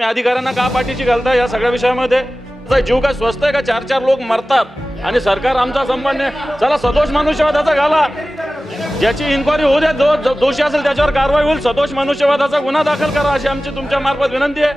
मी अधिकाऱ्यांना का पाठीशी घालता या सगळ्या विषयामध्ये? जीव काय स्वस्त आहे का? चार चार लोक मरतात. आणि सरकार आमचा संबंध आहे. चला सदोष मनुष्यवादाचा घाला. ज्याची इन्क्वायरी होऊ द्या. जो दोषी असेल त्याच्यावर कारवाई होईल. सदोष मनुष्यवादाचा गुन्हा दाखल करा अशी आमची तुमच्या मार्फत विनंती आहे.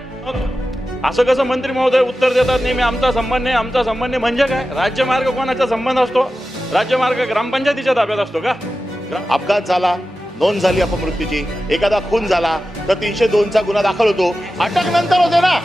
असं कसं मंत्री महोदय उत्तर देतात? नेहमी आमचा संबंध नाही आमचा संबंध नाही म्हणजे काय? राज्यमार्ग कोणाचा संबंध असतो? राज्यमार्ग ग्रामपंचायतीच्या ताब्यात असतो का? अपघात झाला. नोंद झाली अपमृत्यूची. एखादा खून झाला तर तीनशे दोनचा गुन्हा दाखल होतो. अटक नंतर होते ना.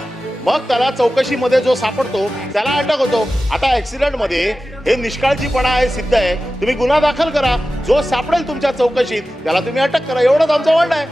मग त्याला चौकशीमध्ये जो सापडतो त्याला अटक होतो. आता ऍक्सिडेंटमध्ये हे निष्काळजीपणा आहे सिद्ध आहे. तुम्ही गुन्हा दाखल करा. जो सापडेल तुमच्या चौकशीत त्याला तुम्ही अटक करा. एवढंच आमचं म्हणणं आहे.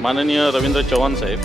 माननीय रवींद्र चव्हाण साहेब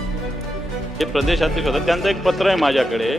हे प्रदेशाध्यक्ष होते. त्यांचं एक पत्र आहे माझ्याकडे.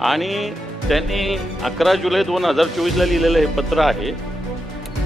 आणि त्यांनी अकरा जुलै दोन हजार चोवीसला लिहिलेलं हे पत्र आहे.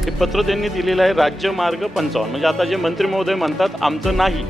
हे पत्र त्यांनी दिलेलं आहे राज्यमार्ग पंचावन्न. म्हणजे आता जे मंत्री महोदय म्हणतात आमचं नाही.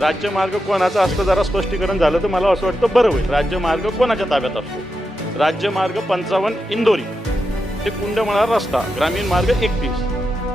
राज्यमार्ग कोणाचा असतं जरा स्पष्टीकरण झालं तर मला असं वाटतं बरं होईल. राज्यमार्ग कोणाच्या ताब्यात असतो? राज्यमार्ग पंचावन्न इंदोरी. ते कुंडमळा रस्ता ग्रामीण मार्ग एकतीस.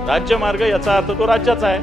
राज्यमार्ग याचा अर्थ तो राज्याचा आहे.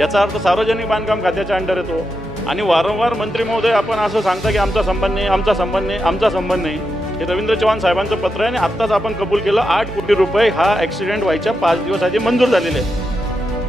याचा अर्थ सार्वजनिक बांधकाम खात्याच्या अंडर येतो. आणि वारंवार मंत्री महोदय आपण असं सांगता की आमचा संबंध नाही आमचा संबंध नाही आमचा संबंध नाही. हे रवींद्र चव्हाण साहेबांचं पत्र आहे आणि आत्ताच आपण कबूल केलं आठ कोटी रुपये हा ॲक्सिडेंट व्हायच्या पाच दिवस आधी मंजूर झालेले आहे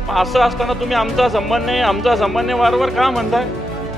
मग असं असताना तुम्ही आमचा संबंध नाही आमचा संबंध नाही वारंवार का म्हणताय?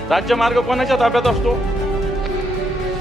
राज्यमार्ग कोणाच्या ताब्यात असतो?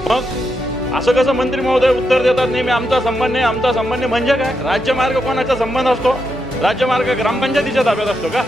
मग असं कसं मंत्री महोदय उत्तर देतात नेहमी आमचा संबंध नाही आमचा संबंध नाही. म्हणजे काय? राज्यमार्ग कोणाचा संबंध असतो? राज्यमार्ग ग्रामपंचायतीच्या ताब्यात असतो का?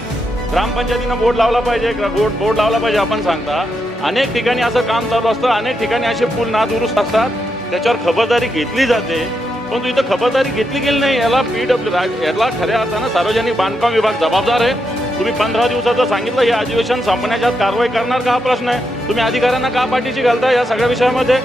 ग्रामपंचायतीनं बोर्ड लावला पाहिजे बोर्ड बोर्ड लावला पाहिजे आपण सांगता. अनेक ठिकाणी असं काम चालू असतं अनेक ठिकाणी असे पूल ना दुरुस्त असतात. त्याच्यावर खबरदारी घेतली जाते. परंतु इथं खबरदारी घेतली गेली नाही. याला पी डब्ल्यू याला खऱ्या अर्थानं सार्वजनिक बांधकाम विभाग जबाबदार आहे. तुम्ही पंधरा दिवसाचं सांगितलं हे अधिवेशन संपण्याच्या आत कारवाई करणार का हा प्रश्न आहे? तुम्ही अधिकाऱ्यांना का पाठीशी घालता या सगळ्या विषयामध्ये?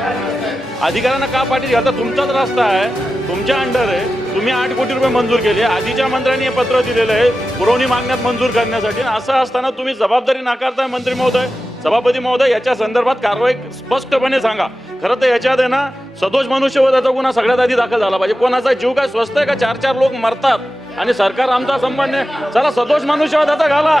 अधिकाऱ्यांना का पाठीशी घालता? तुमचाच रस्ता आहे. तुमच्या अंडर आहे. तुम्ही आठ कोटी रुपये मंजूर केले. आधीच्या मंत्र्यांनी हे पत्र दिलेलं आहे. पुरवणी मागण्यात मंजूर करण्यासाठी. असं असताना तुम्ही जबाबदारी नाकारताय मंत्री महोदय. सभापती महोदय याच्या संदर्भात कारवाई स्पष्टपणे सांगा. खरं तर याच्यात आहे ना सदोष मनुष्यवधाचा गुन्हा सगळ्यात आधी दाखल झाला पाहिजे. कोणाचा जीव काय स्वस्त आहे का? चार चार लोक मरतात. आणि सरकार आमचा संबंध चला सदोष मनुष्यवादाचा घाला.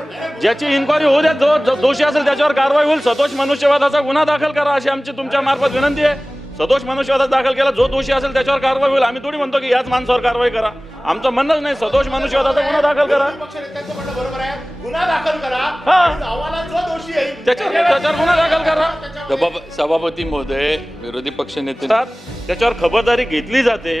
ज्याची इन्क्वायरी होऊ द्या जो जो दोषी असेल त्याच्यावर कारवाई होईल. सदोष मनुष्यवादाचा गुन्हा दाखल करा अशी आमची तुमच्या मार्फत विनंती आहे. सदोष मनुष्यवादा दाखल केला जो दोषी असेल त्याच्यावर कारवाई होईल. आम्ही थोडी म्हणतो की याच माणसावर कारवाई करा. आमचं म्हणणंच नाही सदोष मनुष्यवादाचा गुन्हा दाखल करा. पक्ष नेत्यांचं म्हणणं बरोबर आहे. गुन्हा दाखल करा. हा. आणि अहवालात जो दोषी येईल त्याच्यावर त्याच्यावर गुन्हा दाखल करा. सभाप सभापती महोदय विरोधी पक्षनेते असतात, त्याच्यावर खबरदारी घेतली जाते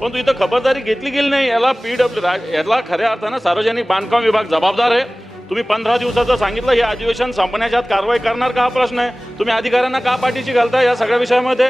परंतु इथं खबरदारी घेतली गेली नाही. याला पी डब्ल्यू याला खऱ्या अर्थानं सार्वजनिक बांधकाम विभाग जबाबदार आहे. तुम्ही पंधरा दिवसाचं सांगितलं हे अधिवेशन संपण्याच्या आत कारवाई करणार का हा प्रश्न आहे? तुम्ही अधिकाऱ्यांना का पाठीशी घालता या सगळ्या विषयामध्ये?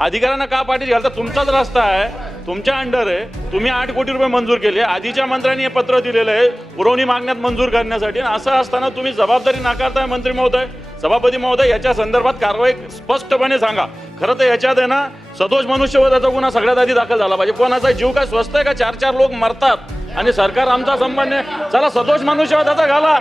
अधिकाऱ्यांना का पाठीशी घालता? तुमचाच रस्ता आहे. तुमच्या अंडर आहे. तुम्ही आठ कोटी रुपये मंजूर केले. आधीच्या मंत्र्यांनी हे पत्र दिलेलं आहे. पुरवणी मागण्यात मंजूर करण्यासाठी. असं असताना तुम्ही जबाबदारी नाकारताय मंत्री महोदय सभापती महोदय याच्या संदर्भात कारवाई स्पष्टपणे सांगा. खरं तर याच्यात आहे ना सदोष मनुष्यवधाचा गुन्हा सगळ्यात आधी दाखल झाला पाहिजे. कोणाचा जीव काय स्वस्त आहे का? चार चार लोक मरतात. आणि सरकार आमचा संबंध चला सदोष मनुष्यवधाचा घाला.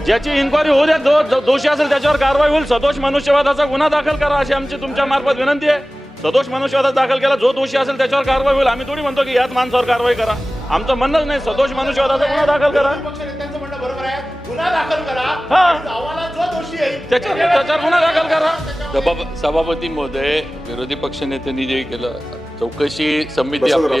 ज्याची इन्क्वायरी होऊ द्या जो दोषी असेल त्याच्यावर कारवाई होईल. सदोष मनुष्यवादाचा गुन्हा दाखल करा अशी आमची तुमच्या मार्फत विनंती आहे. सदोष मनुष्यवादा दाखल केला जो दोषी असेल त्याच्यावर कारवाई होईल. आम्ही थोडी म्हणतो की याच माणसावर कारवाई करा. आमचं म्हणणंच नाही सदोष मनुष्यवादाचा गुन्हा दाखल करा. पक्ष नेत्यांचं म्हणणं बरोबर आहे गुन्हा दाखल करा हा. आणि अहवालात जो दोषी येईल त्याच्यावर गुन्हा दाखल करा. सभाप सभापती महोदय विरोधी पक्षनेत्यांनी जे केलं चौकशी समिती आपली.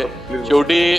शेवटी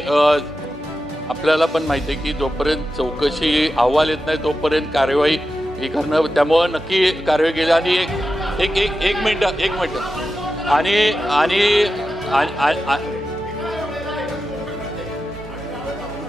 आपल्याला पण माहिती आहे की जोपर्यंत चौकशी अहवाल येत नाही तोपर्यंत कार्यवाही हे करणं त्यामुळं नक्की कारवाई केली आणि एक एक एक एक मिनटं एक मिनटं. आणि- आणि-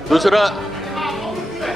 दुसरं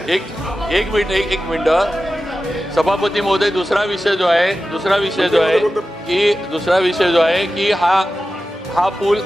एक एक मिनिट एक एक मिनटं. सभापती महोदय दुसरा विषय जो आहे दुसरा विषय जो आहे की दुसरा विषय जो आहे की हा हा पूल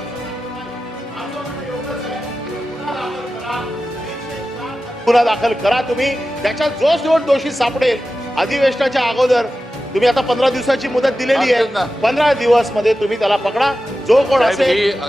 गुन्हा दाखल करा तुम्ही. त्याच्यात जो जो दोषी सापडेल. अधिवेशनाच्या अगोदर तुम्ही आता पंधरा दिवसाची मुदत दिलेली. आहे. पंधरा दिवसमध्ये तुम्ही त्याला पकडा. जो कोण असेल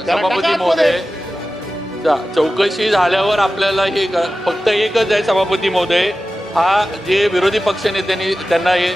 चौकशी झाल्यावर आपल्याला हे फक्त एकच आहे सभापती महोदय. हा जे विरोधी पक्षनेत्यांनी त्यांना हे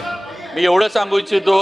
मी एवढं सांगू इच्छितो.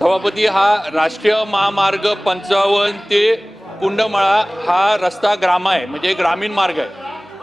सभापती हा राष्ट्रीय महामार्ग पंचावन्न ते कुंडमळा हा रस्ता ग्राम आहे म्हणजे ग्रामीण मार्ग आहे.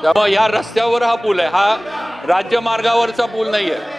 त्यामुळे या रस्त्यावर हा पूल आहे. हा राज्यमार्गावरचा पूल नाही आहे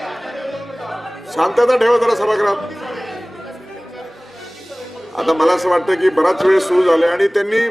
शांतता ठेवा जरा सभागृहात. आता मला असं वाटतं की बराच वेळ सुरू झाले आणि त्यांनी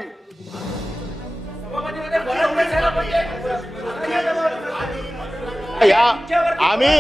या आम्ही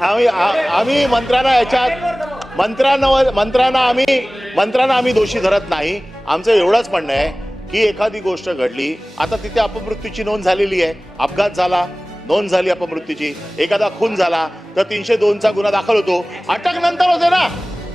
आम्ही आम्ही मंत्र्यांना याच्यात मंत्र्यांना मंत्र्यांना आम्ही मंत्र्यांना आम्ही दोषी धरत नाही. आमचं एवढंच म्हणणं आहे. की एखादी गोष्ट घडली आता तिथे अपमृत्यूची नोंद झालेली आहे. अपघात झाला नोंद झाली अपमृत्यूची. एखादा खून झाला तर तीनशे दोनचा गुन्हा दाखल होतो. अटक नंतर होते ना.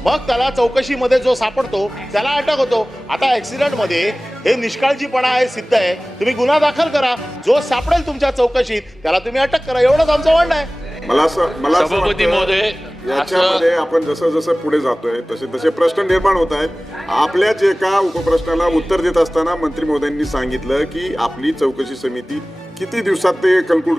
मग त्याला चौकशीमध्ये जो सापडतो त्याला अटक होतो. आता ऍक्सिडेंटमध्ये हे निष्काळजीपणा आहे सिद्ध आहे. तुम्ही गुन्हा दाखल करा. जो सापडेल तुमच्या चौकशीत त्याला तुम्ही अटक करा. एवढंच आमचं म्हणणं आहे. मला असं मला असं सभापती वाटतं, महोदय, याच्यामध्ये आपण जसं जसं पुढे जातोय तसे तसे प्रश्न निर्माण होत आहेत. आपल्याच एका उपप्रश्नाला उत्तर देत असताना मंत्री महोदयांनी सांगितलं की आपली चौकशी समिती किती दिवसात ते कन्क्लूड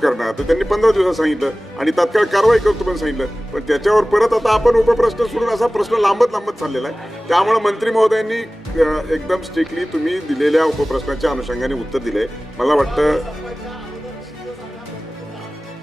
करणार? तर त्यांनी पंधरा दिवसात सांगितलं आणि तात्काळ कारवाई करतो पण सांगितलं. पण त्याच्यावर परत आता आपण उपप्रश्न सोडून असा प्रश्न लांबत लांबत चाललेला आहे. त्यामुळे मंत्री महोदयांनी अं, एकदम स्ट्रिक्टली तुम्ही दिलेल्या उपप्रश्नाच्या अनुषंगाने उत्तर दिले. मला वाटतं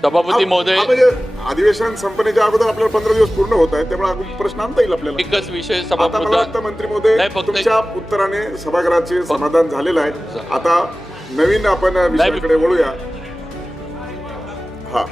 सभापती महोदय हा, म्हणजे अधिवेशन संपण्याच्या अगोदर आपल्याला पंधरा दिवस पूर्ण होत आहे त्यामुळे प्रश्न आणता येईल आपल्याला. एकच विषय आता मला वाटतं सभापती मंत्री महोदय नाही, फक्त- तुमच्या उत्तराने सभागृहाचे समाधान झालेलं आहे. आता नवीन आपण विषयाकडे वळूया. हा.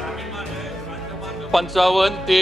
पंचावन्न ते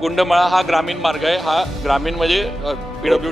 गुंडमळा हा ग्रामीण मार्ग आहे. हा ग्रामीण म्हणजे पीडब्ल्यू